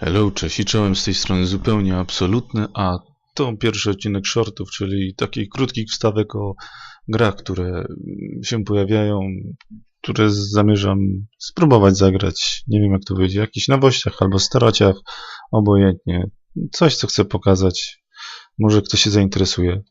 Hello, cześć i czołem z tej strony zupełnie absolutny, a to pierwszy odcinek shortów, czyli takich krótkich wstawek o grach, które się pojawiają, które zamierzam spróbować zagrać. Nie wiem jak to wyjdzie, jakichś nowościach albo starociach, obojętnie. Coś, co chcę pokazać. Może ktoś się zainteresuje.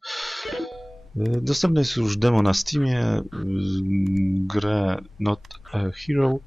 Y, Dostępne jest już demo na Steamie, y, grę Not a Hero.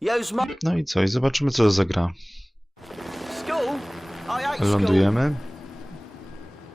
Yo's my No i co, i zobaczymy co to za gra. Lądujemy.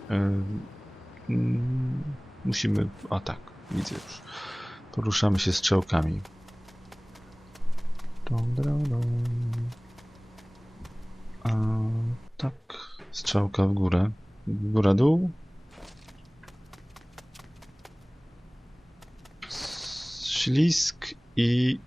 Mm, musimy. A tak, widzę już. Poruszamy się strzałkami. A, tak, strzałka w górę. Góra, dół. Ślisk i.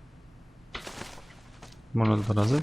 Może dwa razy?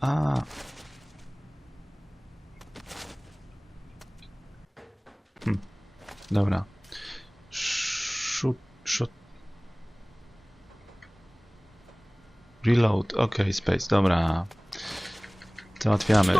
A, Dobra. Shoot, shoot. Reload. Ok, space. Dobra. Załatwiamy.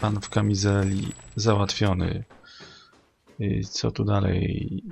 Pan w kamizeli. Załatwiony. I co tu dalej?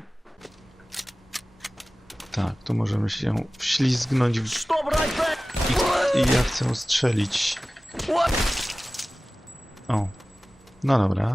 Tak, tu możemy się wślizgnąć w... Stop there. i ja chcę strzelić. O. No dobra.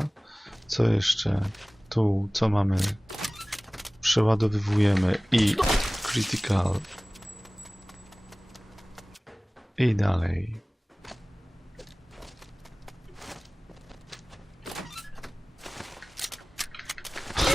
Co jeszcze? Tu, co mamy? Przeładowywujemy i critical. I dalej.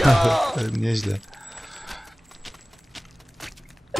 Nieźle.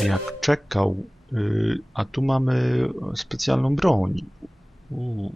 Jak czekał. Y, A tu mamy specjalną broń. Uuu.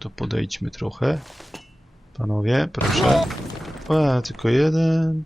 To podejdźmy trochę. Panowie, proszę. E, tylko jeden.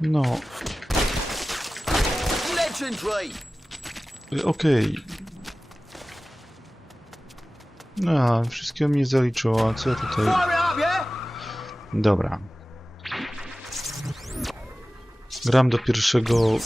No, y, okej. No, wszystkiego mnie zaliczyło, a co ja tutaj... Dobra. Gram do pierwszego mm,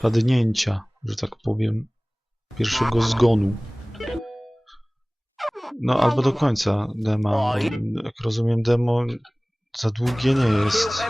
padnięcia, że tak powiem. Pierwszego zgonu. No, albo do końca dema. bo, Jak rozumiem, demo za długie nie jest.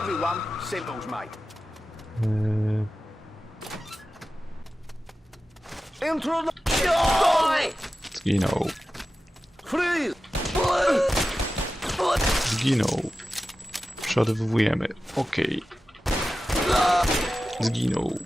Yy! Zginął. Zginął. Przeładowujemy. Okej. Zginął.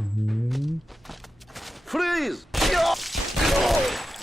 Mhm. Freeze!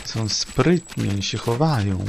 Są sprytnie się chowają.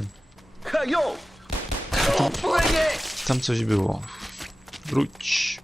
It! Tam coś było. Wróć.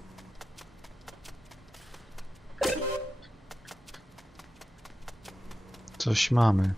Coś mamy.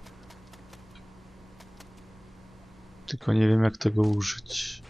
Tylko nie wiem jak tego użyć.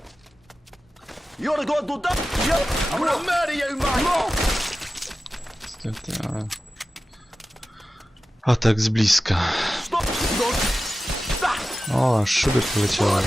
You're who done... Yo! I'm gonna you, mate! Niestety, ale... Atak z bliska. O, aż szyby poleciały.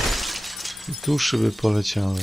I tu szyby poleciały.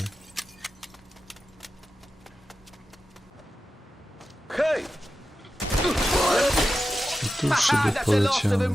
I tu szyby poleciały.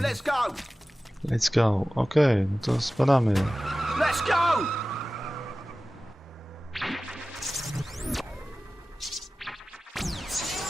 Let's go! Okej, no to spadamy. Let's go!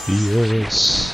Yes.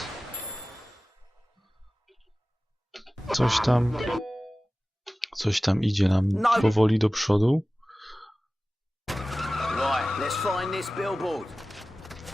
Coś tam. Coś tam idzie nam powoli do przodu.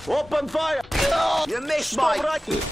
Open fire! You missed, mate!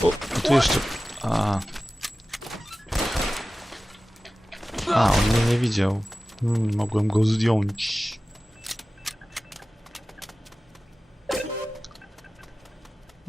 O, a tu jeszcze. A. A, on mnie nie widział. Hmm, mogłem go zdjąć.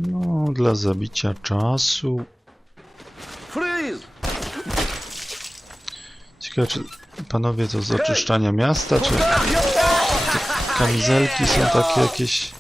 No, dla zabicia czasu. Ciekawe, czy panowie to z oczyszczania miasta, czy kamizelki są takie jakieś...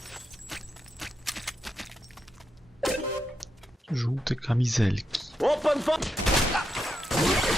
Żółte kamizelki.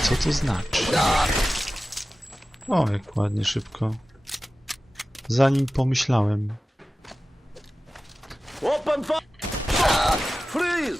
Co to znaczy? O, jak ładnie, szybko. Zanim pomyślałem. Open fire! Freeze!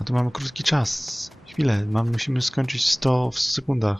A tu mamy krótki czas. Chwilę, mam, musimy skończyć 100 w sekundach.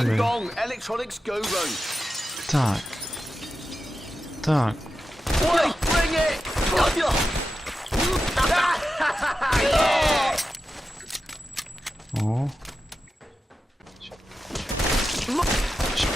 Guru. Tak. Tak. O.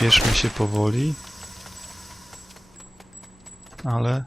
Śpieszmy się powoli. Ale...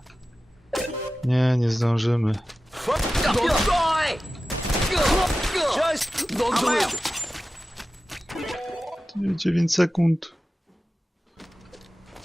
Nie, nie zdążymy. 9 sekund.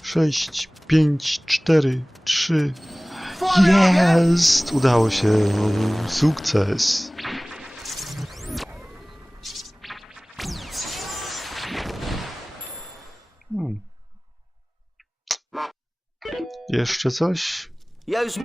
6, 5, 4, 3. Jest! Udało się. Sukces. Jeszcze coś? Use...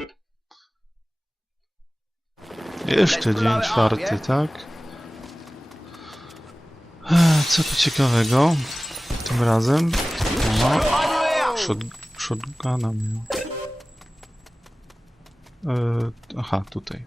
Jeszcze dzień czwarty, tak? Co tu ciekawego? Tym razem? O, Over here! shot, shotguna miał. E, aha, tutaj.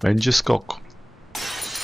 Będzie skok.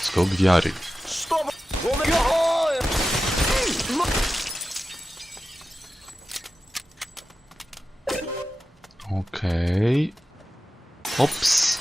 Skok wiary. Stop! Woman! You're high! Okej. Ops.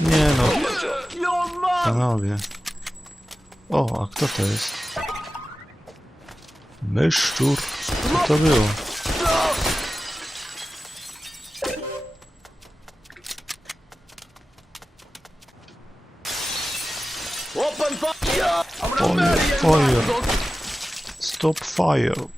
Nie no, panowie. O, a kto to jest? Myszczur. Co to było? Open fire! Fire. Stop fire.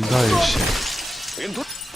Poddaję się.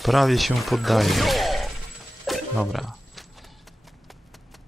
Prawie się poddaję. Dobra.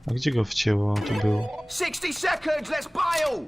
A gdzie go wcięło? Tu było. 60 seconds, let's bail!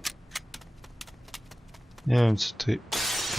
Nie wiem co tutaj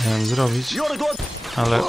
miałem zrobić, ale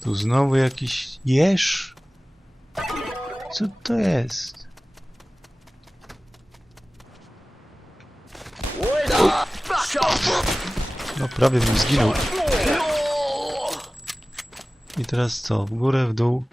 tu znowu jakiś jeż. Co to jest? No prawie bym zginął. I teraz co? W górę, w dół.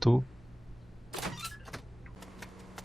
Tu.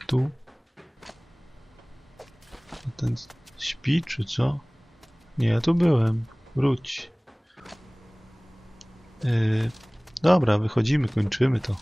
Tu. A ten śpi, czy co? Nie, ja tu byłem. Wróć. Yy, dobra, wychodzimy, kończymy to.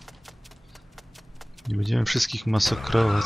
Nie będziemy wszystkich masakrować.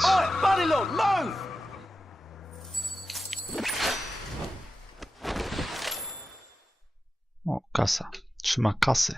Kasa. Trzyma kasę.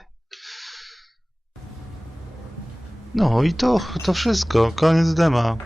No i to, to wszystko. Koniec dema.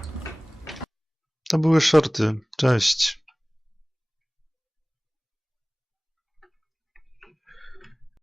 To były shorty. Cześć.